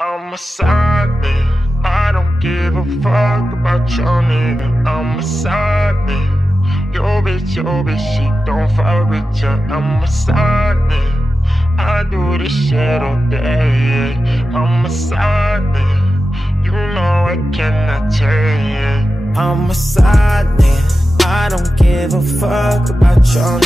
I'm a side nigga. I don't give a fuck about your nigga. I'm a side nigga. Your bitch, your bitch, she don't fuck with ya. I'm a side nigga. I do this shit all day. I'm a side nigga. You know I cannot change. I'm a side nigga. I don't give a fuck about your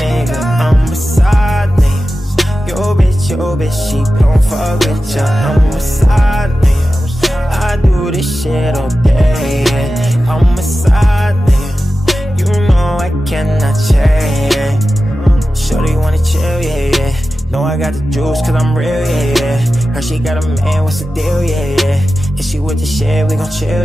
nigga. I'm a side nigga. Your bitch, your bitch, she don't fuck with ya. I'm a side nigga. I do this shit all day. Yeah. I'm a side nigga. You know I cannot change. Shorty wanna chill, yeah, yeah. Know I got the juice, cause I'm real, yeah, yeah. Her she got a man, what's the deal, yeah, yeah. If she with the shit, we gon' chill,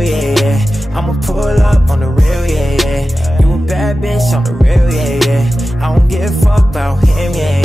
yeah, yeah. I'ma pull up on the real, yeah, yeah. You a bad bitch on the real, yeah, yeah. I don't give a fuck about him, yeah,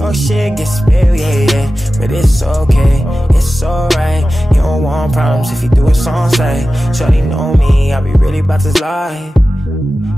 talk shit, get spilled, yeah, yeah. But it's okay, it's alright. You don't want problems if you do it on sight. Shorty know me, I be really about to slide.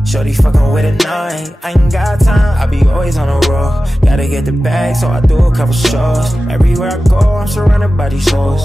Shorty fucking with a nine. I ain't got time, I be always on the road. Gotta get the bag, so I do a couple shows. Everywhere I go, I'm surrounded by these hoes.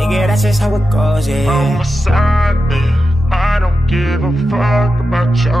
Nigga, that's just how it goes, yeah. I'm a side nigga. I don't give a fuck about your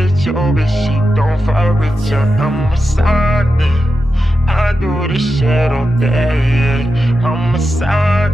bitch, your bitch, she don't fuck with ya. I'm a side. I do this shit all day. I'm a side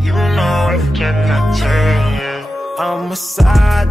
You know I cannot change. I'm a side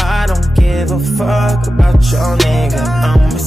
I don't give a fuck about your nigga. I'm a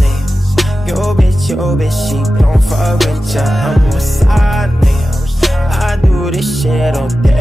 nigga. Your bitch, your bitch, she don't fuck with ya. I'm a side. I do this shit all day.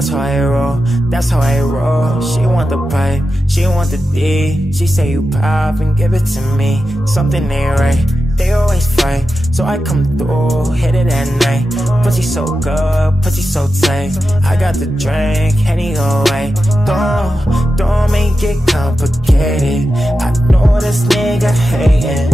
That's how I roll, that's how I roll. She want the pipe, she want the D. She say you pop and give it to me. Something ain't right. They always fight, so I come through, hit it at night. Pussy so good, pussy so tight. I got the drink, Henny away. Don't, don't make it complicated. I know this nigga hating.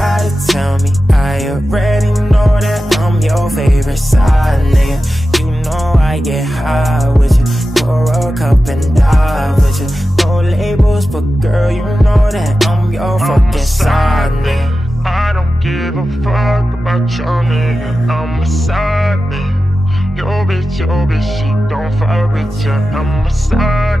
I'm a side nigga. Your bitch, your bitch, she don't fuck with ya. I'm a side.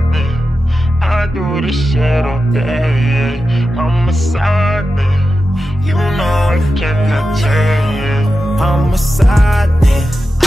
I do this shit all day. I'm a side nigga. You know I cannot change. I'm a side.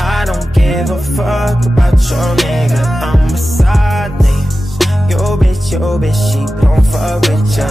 I don't give a fuck about your nigga. I'm a side nigga. Your bitch, your bitch, she don't fuck with ya.